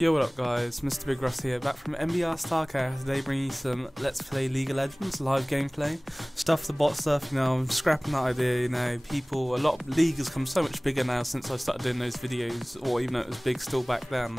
Yo, what up guys, Mr. Big Russ here, back from MBR Starcast, today bringing you some Let's Play League of Legends, live gameplay, stuff the bot stuff, you know, I'm scrapping that idea, you know, people, a lot of League has come so much bigger now since I started doing those videos, or even though it was big still back then,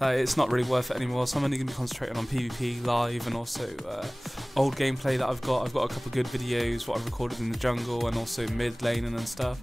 it's not really worth it anymore, so I'm only going to be concentrating on PvP, live, and also uh, old gameplay that I've got, I've got a couple good videos, what I've recorded in the jungle, and also mid laning and stuff.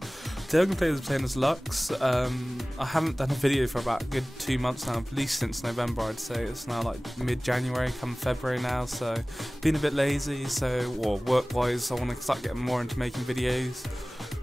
Today I'm going to play as playing as Lux, um, I haven't done a video for about good two months now, at least since November, I'd say. It's now like mid January, come February now, so been a bit lazy. So, or work wise, I want to start getting more into making videos.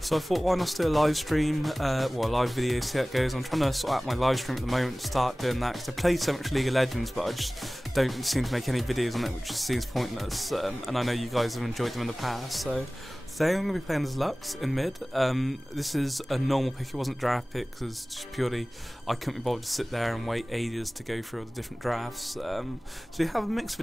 So I thought, why not do a live stream, uh, well, a live video, see how it goes. I'm trying to sort out my live stream at the moment, start doing that, because I play so much League of Legends, but I just don't seem to make any videos on it, which just seems pointless. Um, and I know you guys have enjoyed them in the past, so today I'm going to be playing as Lux in mid. Um, this is a normal pick, it wasn't draft pick, because just purely I couldn't be bothered to sit there and wait ages to go through all the different drafts. Um, so we have a mix of a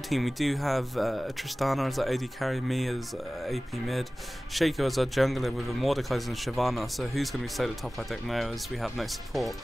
team. We do have uh, Tristana as our AD carry, me as uh, AP mid, Shaco as our jungler with a Mordekaiser and Shyvana. So who's going to be so the top, I don't know, as we have no support.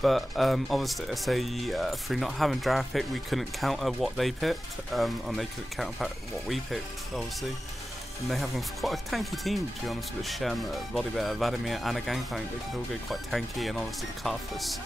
But um, obviously, I say uh, through not having draft pick, we couldn't counter what they picked, um, and they couldn't counter what we picked, obviously. And they have quite a tanky team, to be honest, with Shen, uh, Vladimir, Vladimir, and a Gangplank. They could all go quite tanky, and obviously the Karthus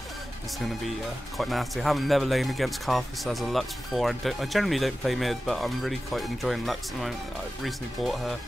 is going to be uh, quite nasty. I haven't never lain against Karthus as a Lux before. I, I generally don't play mid, but I'm really quite enjoying Lux at the moment. I recently bought her.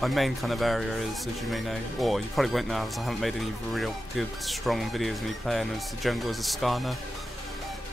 My main kind of area is, as you may know, or you probably won't know, as I haven't made any real good, strong videos of me playing, as the jungle as a Skarner.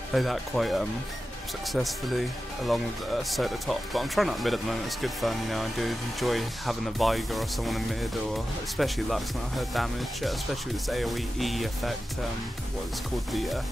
Play that quite um, successfully along with uh, the top. But I'm trying out mid at the moment. It's good fun, you know. I do enjoy having a Veigar or someone in mid, or especially Lux now her damage, uh, especially with this AOE E effect. Um, what is called the uh,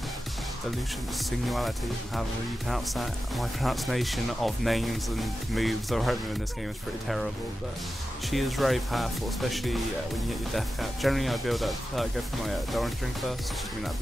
Elution Singularity, however you pronounce that. My pronunciation of names and moves or whatever in this game is pretty terrible, but she is very powerful, especially uh, when you hit your death cap. Generally, I build up, uh, go for my uh, Doran's Ring first, just give me that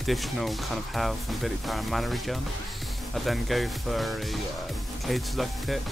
additional kind of health and ability power and mana regen. I then go for a um, Kage Lucky Pick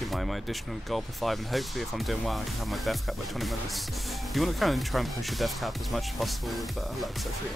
get my, my additional gold per 5 and hopefully if I'm doing well I can have my death cap by 20 minutes. You want to kind of try and push your death cap as much as possible with uh, I feel.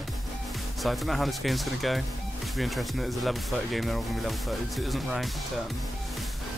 So I don't know how this game's going to go. It should be interesting. It is a level 30 game, they're all going to be level 30. It isn't ranked. Um,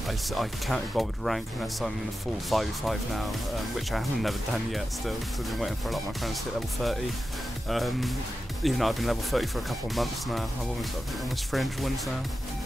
I, I can't be bothered rank unless I'm in a full 5v5 now, um, which I haven't never done yet still, because I've been waiting for a lot of my friends to hit level 30. Um, even though I've been level 30 for a couple of months now, I've almost got almost 300 wins now.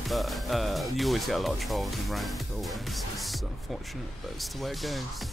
But uh, you always get a lot of trolls in ranked, always. It's unfortunate, but it's the way it goes.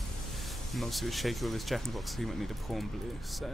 And obviously with Shaco with his Jack the Box, he won't need a pawn blue, so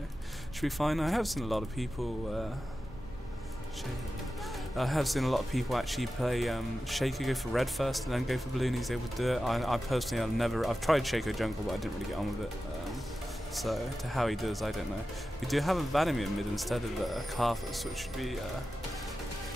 should be fine. I have seen a lot of people. Uh, I have seen a lot of people actually play um, Shaco go for red first and then go for blue, and he's able to do it. I, I personally, I've never, I've tried Shaco jungle, but I didn't really get on with it. Um, so to how he does, I don't know. We do have a Vladimir mid instead of a Karthus, which should be uh,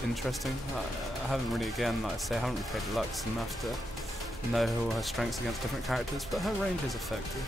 interesting. I, I, haven't really, again, like I say, I haven't played Lux enough to know her strengths against different characters, but her range is effective.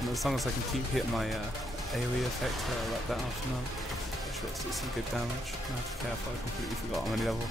And as long as I can keep hitting my uh, AoE effect uh, like that now, I should do some good damage. I have to careful, I completely forgot I'm only level,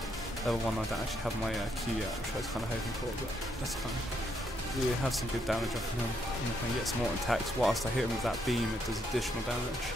level 1, I don't actually have my uh, Q yet, which I was kind of hoping for, but that's fine we have some good damage off him and can get some more attacks whilst I hit him with that beam it does additional damage.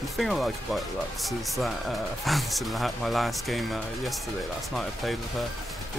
The thing I like about Lux is that uh, I found this in my last game uh, yesterday, last night I played with her,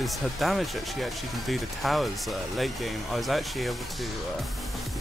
is her damage that she actually can do to towers uh, late game. I was actually able to, uh,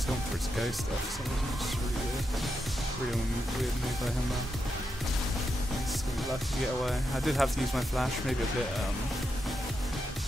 going for his ghost stuff for some reason, it's really weird. Really weird move by him there. He's lucky to get away. I did have to use my flash, maybe a bit um,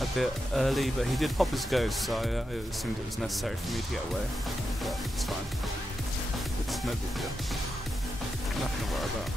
a bit early, but he did pop his ghost, so I, I assumed it was necessary for me to get away. But it's fine. It's no big deal. Nothing to worry about.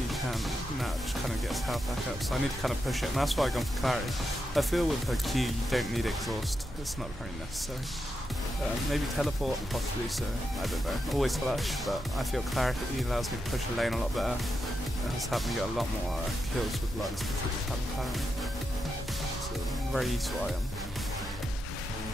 He can now just kind of gets health back up, so I need to kind of push it, and that's why I've gone for clarity. I feel with her Q you don't need exhaust, it's not very necessary. Um, maybe teleport, possibly, so I don't know. Always flash, but I feel clarity allows me to push a lane a lot better. It has helped me get a lot more uh, kills with because of having clarity very useful item.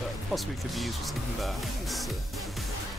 But possibly could be used for something there. It's, uh,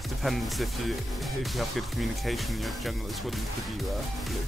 it depends if you if you have good communication your junglers wouldn't give you uh, blue.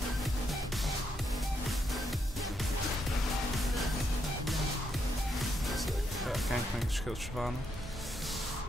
So, uh, Gangplank kills Shyvana.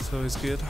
It's always good.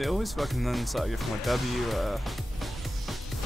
It always fucking then start for my W uh,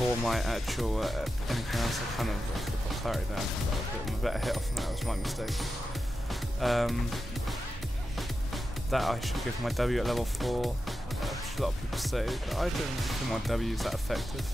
for my actual uh, anything else I kind of clarity down. I'm a better hit off, and that was my mistake. Um, that I should give my W at level 4. Which a lot of people say, but I don't think my W is that effective.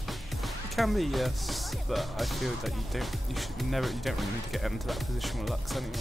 It can be, yes, but I feel that you don't, you should never, you don't really need to get into that position with Lux anyway.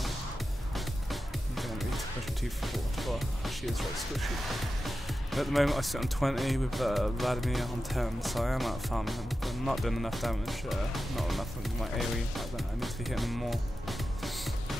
You don't need to push him too forward. Well, she is very squishy. At the moment I sit on 20 with uh, Vladimir on 10, so I am out farming him. But I'm not doing enough damage, uh, not enough with my AoE I need to be hitting him more.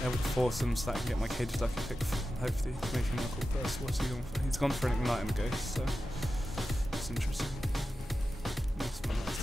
Able to force him so that I can get my Kage lucky pick, hopefully make him look all burst. What's he going for? He's gone for an ignite and ghost, so it's interesting. That's my last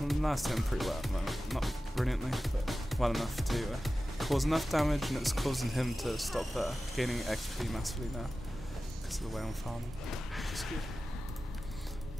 hit. last hit him pretty well at the moment. Not brilliantly, but well enough to uh, cause enough damage and it's causing him to stop uh, gaining XP massively now because of the way I'm farming.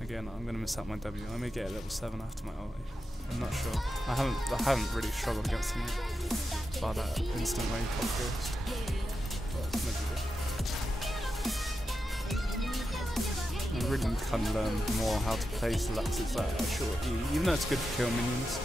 Again, I'm going to miss out my W. I may get a level 7 after my ulti. I'm not sure. I haven't I haven't really struggled against him by that instant rain pop ghost. I really of learn more how to play Lux's that short E. Even though it's good for kill minions,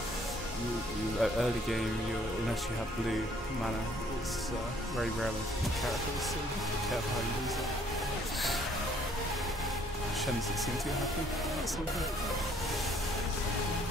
you, you, uh, early game, you, unless you have blue mana, it's uh, very relevant for characters, so be careful how you use it. Shen doesn't seem too happy. That's okay.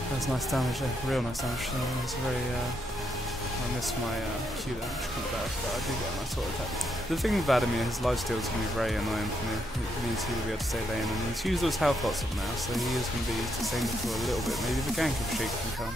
That's nice damage there, real nice damage. It's very, uh, I missed my uh, Q there, which kind of bad, but I do get my sword attack. The thing with Vladimir, his lifesteal is going to be very annoying for me. It means he will be able to stay lane, and he's used those health pots up now, so he is going to be sustainable for a little bit. Maybe the gank of Sheik can come.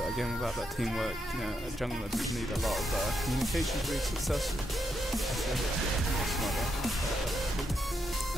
But again, without that teamwork, you know, a jungler does need a lot of uh, communication to be successful.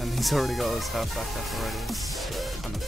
And he's already got his half back up already. It's uh, kind of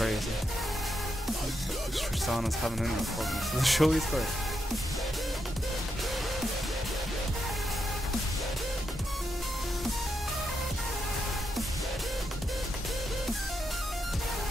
crazy. Tristana's having internet problems. The show is great.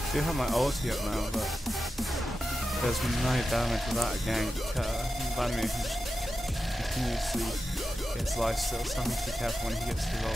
I do have my ulti up now, but there's no damage without that. Uh, Vladimir continuously gets life still, so I have to be careful when he gets too low.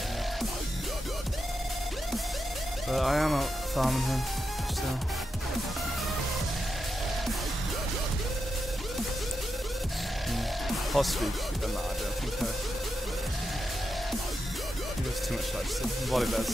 But I am out farming him still. I does too much life. It's not right.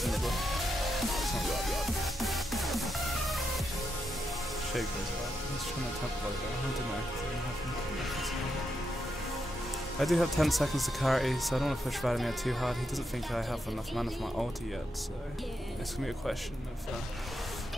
Shake goes back. I. I do have 10 seconds to carry, so I don't want to push Vladimir too hard. He doesn't think I have enough mana for my ulti yet, so it's going to be a question of uh,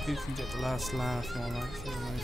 who can get the last laugh more likely. Um,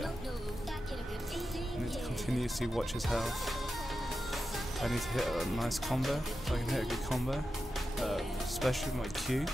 yeah. I need to continuously watch his health. I need to hit a nice combo, if I can hit a good combo, uh, especially my Q, and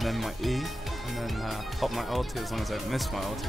then my E, and then uh, pop my ulti as long as I don't miss my ulti.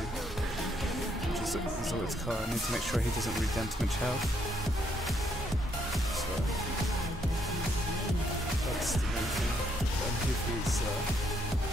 Which is, is all it's called. I need to make sure he doesn't regen too much health.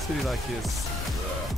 City like is uh,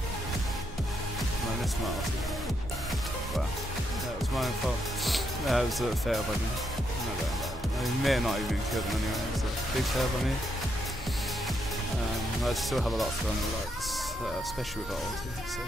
minus miles. Well, that was my own fault. That was a fail by me. No doubt about it. I may not even killed him anyway. It was a big fail by me. Um, I still have a lot to Lux, uh, especially with ulti. So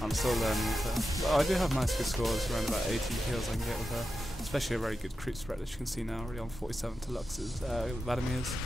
I'm still learning with her. But I do have nice good scores, around about 80 kills I can get with her. Especially a very good creep spread, as you can see now, already on 47 to Lux's, uh, Vladimir's.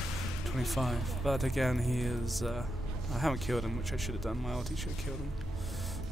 25. But again, he is. Uh, I haven't killed him, which I should have done. My ulti should have killed him.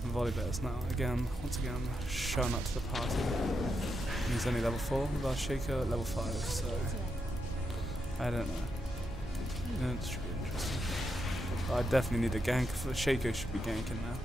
And Volibear's now, again, once again, showing up to the party. he's only level 4, with our Shaco at level 5, so. I don't know. It should be interesting. I definitely need a gank. For Shaco should be ganking now.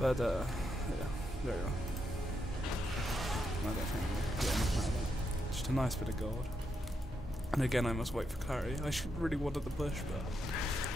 But, uh, yeah, there you go. I definitely Just a nice bit of gold. And again, I must wait for clarity. I should really water the bush, but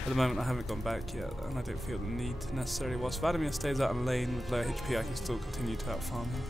at the moment I haven't gone back yet, and I don't feel the need to necessarily. Whilst Vladimir stays out in lane with low HP, I can still continue to outfarm him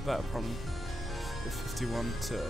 without a problem. With 51 to uh,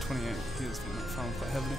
28, he going to farm quite heavily.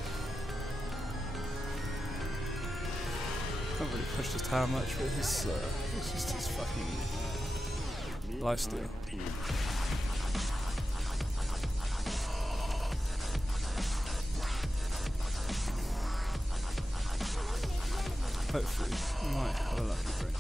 Can't really push this tower much, but his, uh, it's just his fucking lifesteal. Hopefully, we might have a lucky break.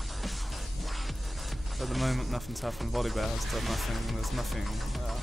At the moment, nothing's happened. Volibear has done nothing. There's nothing. Uh,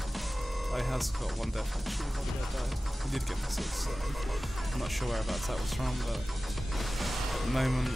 I has got one death actually. Volibear died. He did get missiles, so I'm not sure whereabouts that was from, but at the moment,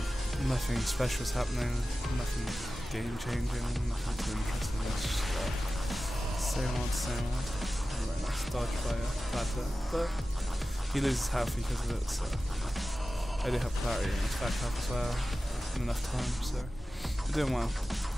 nothing special is happening. Nothing game changing. Nothing too interesting. It's just uh, same old, same old. Very nice dodge by a but he loses health because of it. So I do have clarity in his back half as well, enough time. So we're doing well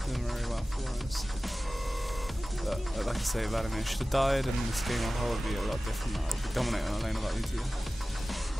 doing very well for once. But uh, like I say, Vladimir should have died, and this game whole would be a lot different. I would be dominating on lane a lot easier.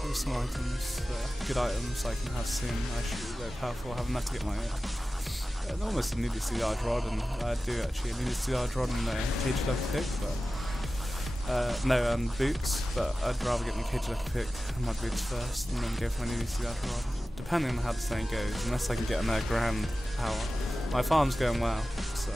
With some items, uh, good items I can have soon. I should very powerful. I have enough to get my. Uh, almost needlessly large rod, and I do actually needlessly large rod and a Kage lucky pick, but. Uh, no, and boots, but I'd rather get my Kage lucky pick and my boots first, and then go for my needlessly large rod. Depending on how this thing goes, unless I can get another grand power. My farm's going well, so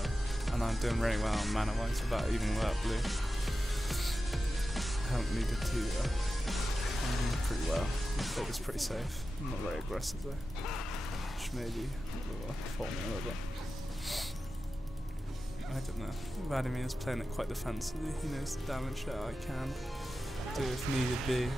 and I'm doing really well mana wise without even without blue. I haven't needed to I'm doing pretty well. Think it's pretty safe. I'm not very aggressive though. Which maybe will me a little bit. I don't know. Vladimir is playing it quite defensively. He knows the damage that I can do if needed be.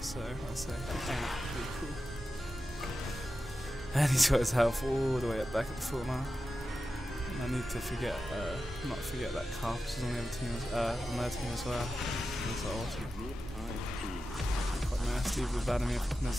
So I say, pretty cool. And he's got his health all the way up back at the full now. And I need to forget, uh, not forget that Karthus is on the other team, as, uh, on their team as well. That's awesome. Quite nasty with Vladimir and then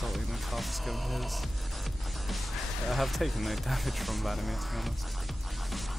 Karthus going his. I have taken no damage from Vladimir to be honest.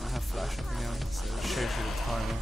I have flash up again, so it shows you the timer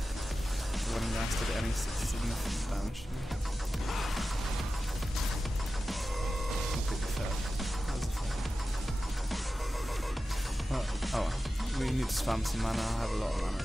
when he last did any significant damage to me. Oh, we need to spam some mana. I have a lot of mana.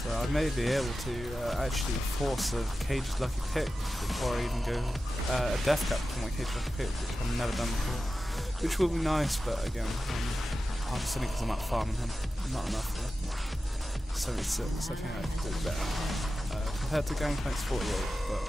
So I may be able to uh, actually force a Kage's Lucky Pick before I even go uh, a Death Cap for my Kage's Lucky Pick, which I've never done before. Which will be nice, but again, um, I'm only because I'm out farming him. Not enough for 76, I think I could do better. Uh, compared to Gangplank's 48, but...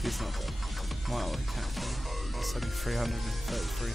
He's not good. My he can't kill him. It's only 333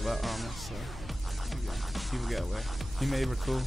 without armor, so he will get away. He may recall,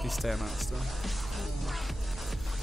he's staying out still.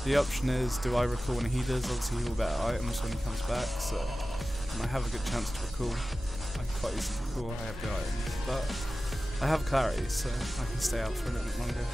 The option is, do I recall when he does? Obviously he will better items when he comes back, so I have a good chance to recall. I can quite easily recall, I have good items, but I have clarity, so I can stay out for a little bit longer.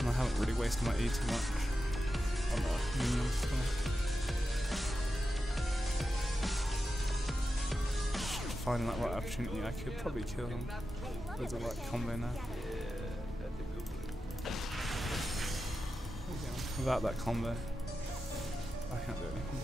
And I haven't really wasted my E too much on the minions. Finding that right opportunity, I could probably kill him with the right combo now. Without that combo, I can't do anything.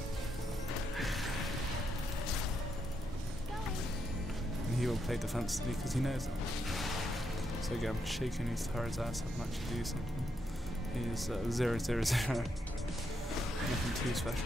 He will play defensively because he knows it. So again, shaking his turret's ass, I can actually do something. He's uh, 0 0 0. Nothing too special.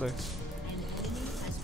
close.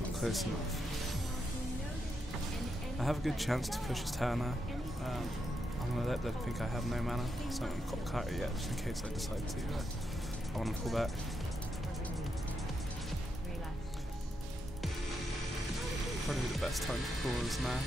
Not close enough. I have a good chance to push his tower now. Let them think I have no mana, so I haven't got Kite yet, just in case I decide to. Uh, I want to pull back. Probably the best time to pull is now.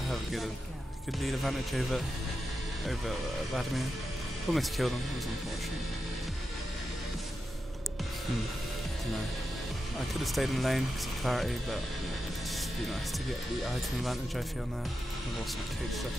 I have a good, uh, good lead advantage over over uh, Vladimir. Almost killed him. It was unfortunate. Hmm. I could have stayed in lane because of clarity, but it'd be nice to get the item advantage I feel now. I've also cage stuff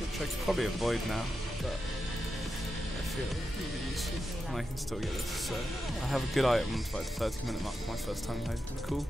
which I could probably avoid now, but I feel really useful. And I can still get this, so I have a good item by the 30 minute mark my first time playing. Cool.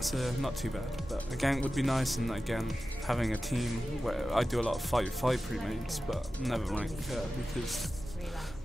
So not too bad, but a gank would be nice, and again having a team where I do a lot of fight fight pre-mates, but never rank uh, because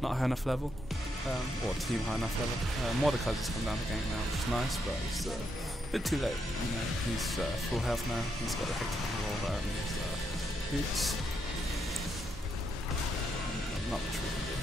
not high enough level um, or team high enough level. Uh, Mordekaiser has come down the game now, which is nice, but it's uh, bit too late. You know, he's uh, full health now. He's got a Hextech Revolver and his uh, boots. Not much we can do.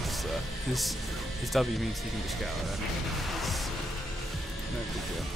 His, uh, his, his W means he can just get out of there. No big deal.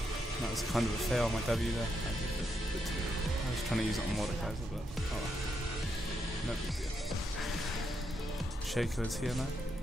That was kind of a fail on my W there. I was trying to use it on Mordekaiser, but oh, no big deal Shaco is here now.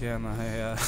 Again, I uh,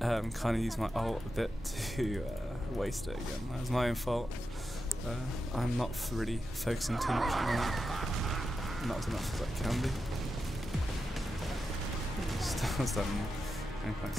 um, kind of used my ult a bit to uh, waste it again. That was my own fault. Uh, I'm not really focusing too much on it. Not as enough as I can be. Still done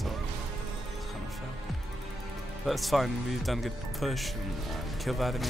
ult. It's kind of fair. But it's fine, we've done a good push and uh, kill Vladimir.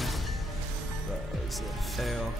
But it was a fail.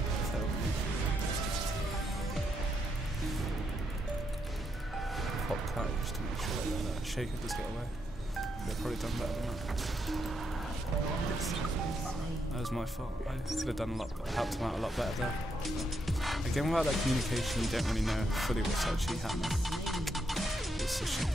Just that uh, Shaco does get away. They've probably done better than that. That was my fault. I could have done a lot, helped him out a lot better there. Again, without that communication, you don't really know fully what's actually happening. It's a shame.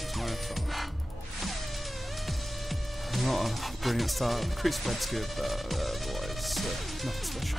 It's my fault. Not a brilliant start. Creep spread's good, but uh, otherwise, uh, nothing special.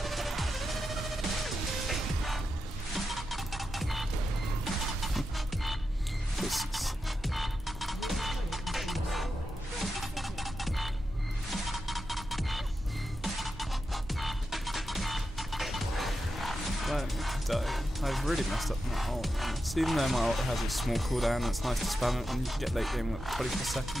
Has a small cooldown, it's nice to spam it when you get late game with 20 per second.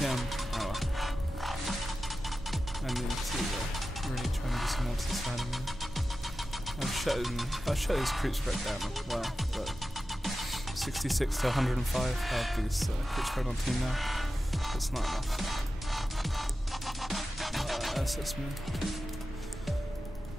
Yeah, oh well. Need to uh, really try and do some to spamming. I've shutting, I've shut his creep spread down well, but 66 to 105 have these uh, creep spread on team now. It's not enough. Uh, me.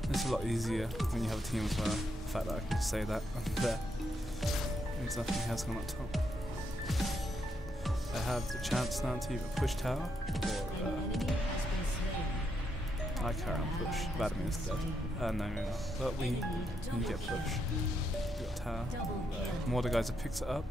It's a lot easier when you have a team as well. The fact that I can say that there means nothing has gone up top. I have the chance now to either push tower or uh, I carry on push. Vladimir's dead. Uh, no, no, no. But we can get push. We got tower. More the guys have picked it up.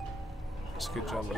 It's a good job. I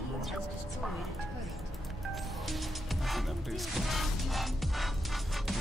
think that blue's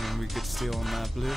And we could steal on uh, blue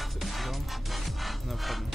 No problem.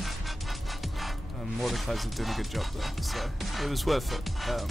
Um, Mordekaiser are doing a good job there, so it was worth it. Um,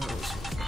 it was worth it.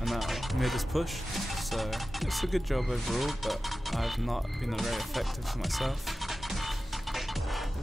And now made us push, so it's a good job overall, but I've not been very effective for myself.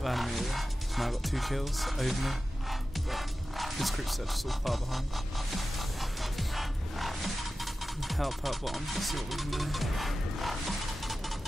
Vanity now got two kills over me. But his creep set still far behind. Help out bottom, see what we can do.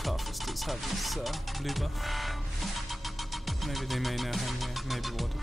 Karthus does have his uh, blue buff. Maybe they may know him here, maybe Wadded.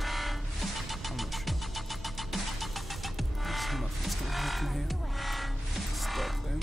I'm not sure. There's nothing's gonna happen here. Stop them.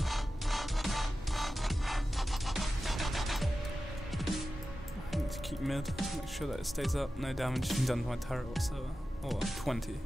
I need to keep mid, make sure that it stays up, no damage done to my turret whatsoever. Or 20.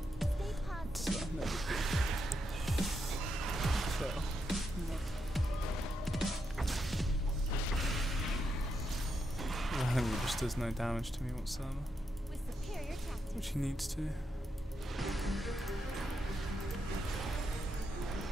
It's, does no damage to me whatsoever. Which he needs to.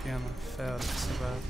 Again, I failed, it's so bad.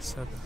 So bad.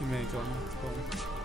He may have gone home. How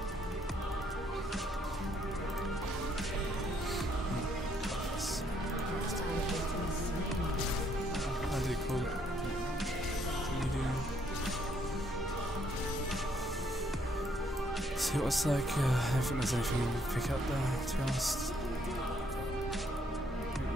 like. Uh, I don't think there's anything to pick up there, to be honest.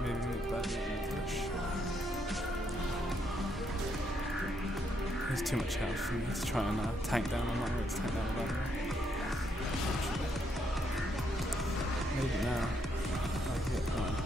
Maybe make that push. There's too much health for me to try and uh, tank down. Not ready to tank down a battery. Maybe now. I hit one.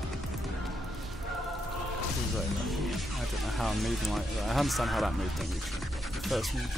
I don't know how I'm moving like that. I understand how that moved in. The first move.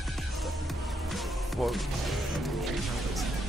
Whoa.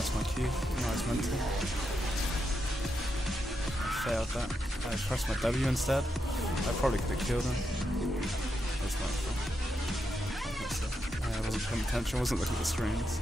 press my Q when I was meant to. I failed that. I pressed my W instead. I probably could have killed him. That's my fault. I, wasn't paying attention, I wasn't looking at the screens.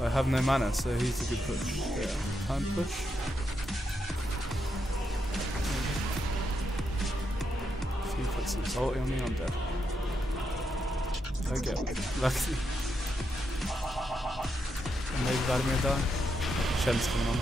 I have no mana, so he's a good push. Yeah. Time push. If he puts some salty on me, I'm dead. I get lucky. And maybe Vladimir die. Shen's coming on.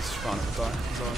Shyvana will die. He's on.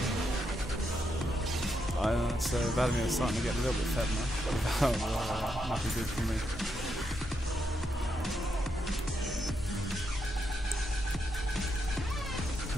I know, so Vladimir's starting to get a little bit fed now. uh, nothing good for me.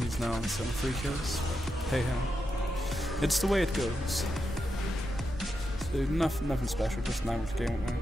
He's now on 73 kills. Hey him. It's the way it goes. So nothing, nothing special, just an average game at the.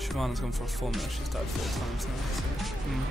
Shyvana's gone for a 4 minute, she's died 4 times now. So, mm,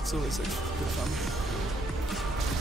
it's always like, good fun.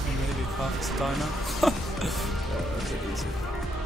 And maybe Path to die now. uh, a bit easy.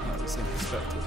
That was unexpected.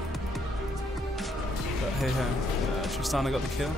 But hey ho, uh, Tristana got the kill.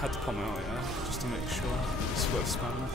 Had to pop my eye yeah, just to make sure it's worth spamming.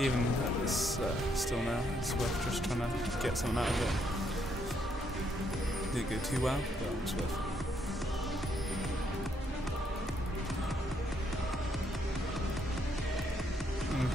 Even at this uh, still now, it's worth just trying to get something out of it. Didn't go too well, but it was worth it.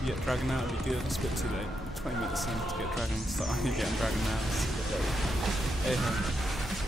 Get Dragon out, it'd be good. It's a bit too late. 20 minutes in to get Dragon start. Getting Dragon now. Hey.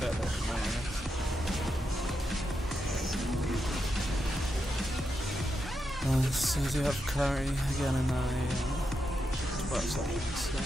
Better Uh, so I do have clarity again in I uh, 12. So.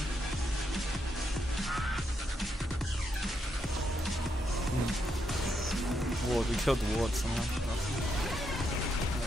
Ward, we killed the ward somehow.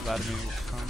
Vladimir will come.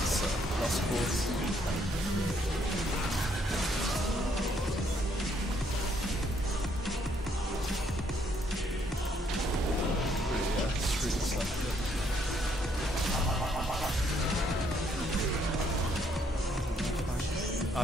That's uh, lost course.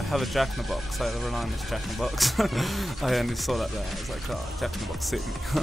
Have a Jack in the Box. I have a Relentless Jack in the Box. I only saw that there. I was like, oh, Jack in the Box suit me.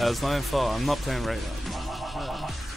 uh, it's 9 4. I'm not playing right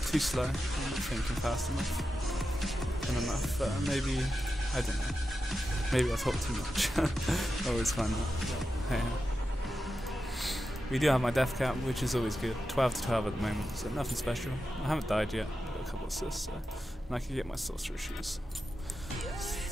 Too slow. I'm not thinking fast enough. And enough. Uh, maybe, I don't know. Maybe I talk too much. always find that. We do have my death cap, which is always good. 12 to 12 at the moment, so nothing special. I haven't died yet, got a couple assists, so, and I can get my sorcerer shoes.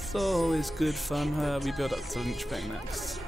It's always good fun. Uh, we build up to Lich Bane next.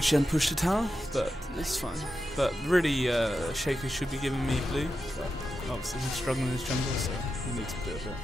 Shen pushed the tower, but it's fine. But really, uh, Shaco should be giving me blue. But obviously, he's struggling in his jungle, so he needs a bit of it.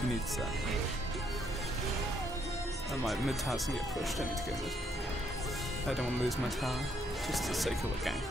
He needs that. And my mid tower's gonna get pushed. I need to go mid. I don't want to lose my tower, just to sake of a gangplank.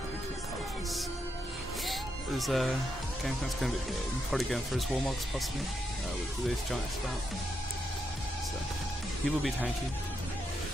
Is uh, gangplank's going to be uh, probably going for his warmogs possibly uh, with this giant spout. So he will be tanky.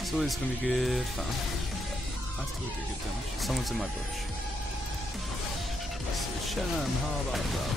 It's always going to be good fun. I still do good damage. Someone's in my bush. See, Shen, how about that?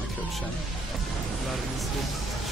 I Shen. That is to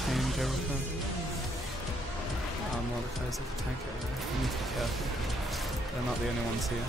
change everything. Um, Mordekai's like a tank area. You need to be careful. They're not the only ones here.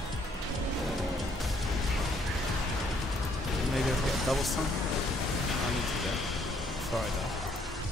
Maybe I'll get a double stun. I need to get before I die.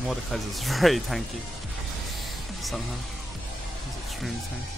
Mordekai's is very tanky. Somehow. He's extremely tanky.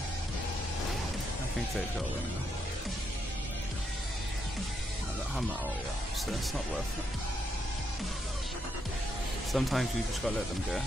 I think they've got a win now. I don't have my ult yet, so it's not worth it. Sometimes you just gotta let them go.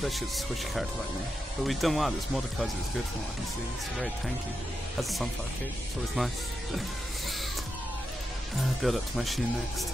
Especially a switch character like me. But we don't well, this Mordekaiser is good from what I can see. It's very tanky. Has a Sunfire Cape, so it's nice. uh, build up to my Sheen next.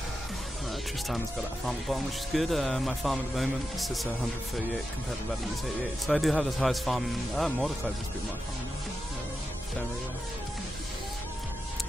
Uh, Tristana's got that farm at bottom, which is good. Uh, my farm at the moment sits at 138 compared to Vladimir's 88. So I do have the highest farm in uh, Mordekaiser's been my farm.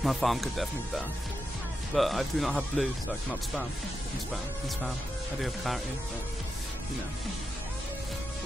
My farm could definitely be better. But I do not have blue, so I cannot spam. Can spam, can spam. I do have clarity, but you know.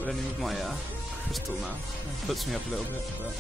But only with my uh, crystal now. It puts me up a little bit, but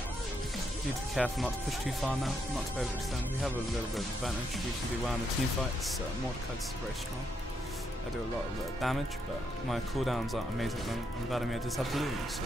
Need to be careful not to push too far now, not to overextend. We have a little bit of advantage. We can do well in the team fights. Uh, Mordekaiser's very strong. I do a lot of uh, damage, but my cooldowns aren't amazing at Vladimir does have blue, so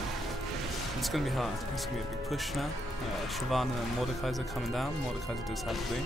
it's going to be hard. It's going to be a big push now. Uh, Shyvana and Mordekaiser coming down. Mordekaiser does have blue.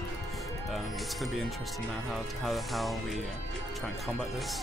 Um, it's going to be interesting now how how how we uh, try and combat this,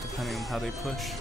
depending on how they push.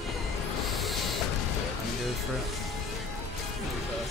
Go for it.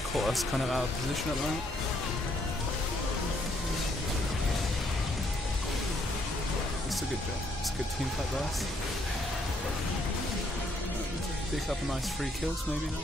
Caught us kind of out of position at the moment. It's a good job. It's a good team fight by us. Um, pick up a nice three kills maybe now.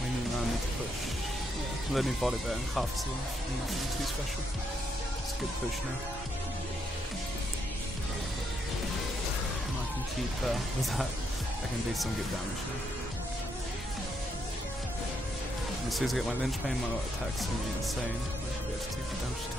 We need, now need to push. Yeah, learning body better and half as long. Nothing too special. It's a good push now. Keep uh, that. I can do some good damage. And as soon as I get my Lich Bane, my attacks are insane. I'll be able to do good damage to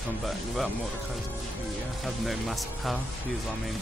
come back. Without Mordekaiser, we have no massive power. He is our main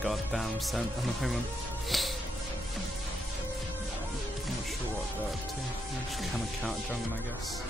goddamn scent at the moment. Sure what up to. They're just kind of counter jungle, I guess.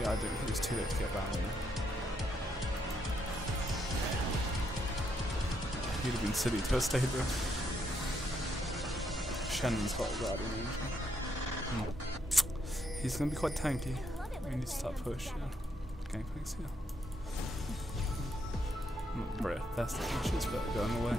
Yeah, I don't think it's too late to get back in. He'd have been silly to have stayed there. Shannon's got a guardian angel. Hmm. He's gonna be quite tanky. We need to start push, yeah. Here. Not rare, that's the inches, but going away.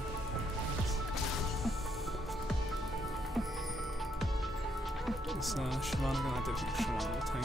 It's uh, Shyvana again, I don't think Shyvana will tank.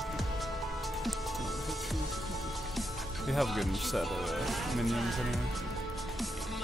We have a good set of uh, minions anyway.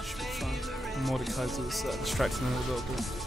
Should be fine. Mordekaiser's uh, distracting a little bit.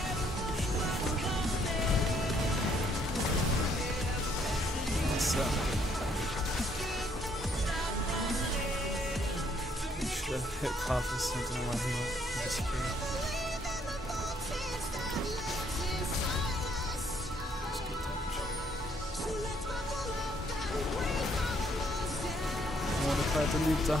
Needs a. I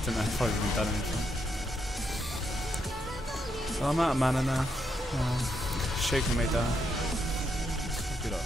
don't know if I've even done anything. Well, I'm out of mana now. Um, Shaco may die. Good up.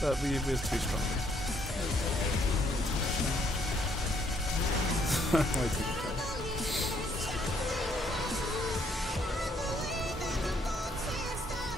But we, we're too strong.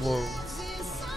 Whoa.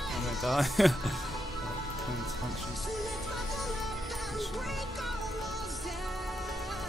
I may die.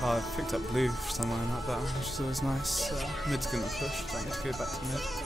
Oh, I picked up blue somewhere like that, which is always nice. Uh, mid's gonna push, so I need to go back to mid.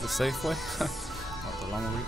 The safe way, not the long route.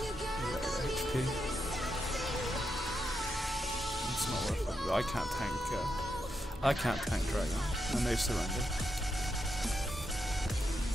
HP. It's not worth it. I can't tank. Uh, I can't tank dragon. And no surrender.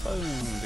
Boom.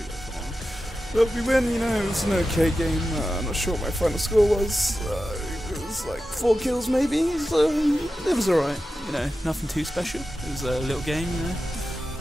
But we win, you know, it was an okay game. Uh, I'm not sure what my final score was. Uh, it was like four kills maybe, so it was alright. You know, nothing too special. It was a little game, you know.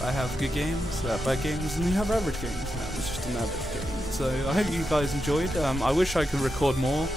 I have good games, uh, bad games, and you have average games. And that was just an average game. So I hope you guys enjoyed. Um, I wish I could record more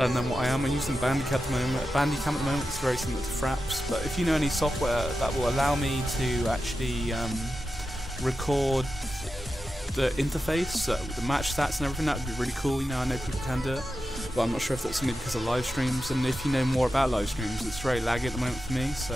um, than what I am. I'm using Bandicam at the moment. Bandicam at the moment is very similar to Fraps, but if you know any software that will allow me to actually um, record the interface, uh, the match stats and everything, that would be really cool. You know, I know people can do it, but I'm not sure if that's only because of live streams. And if you know more about live streams, it's very laggy at the moment for me, so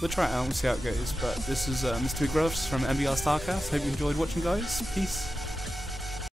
we'll try it out and see how it goes. But this is uh, Mr. Big Russ from MBR Starcast. Hope you enjoyed watching, guys. Peace.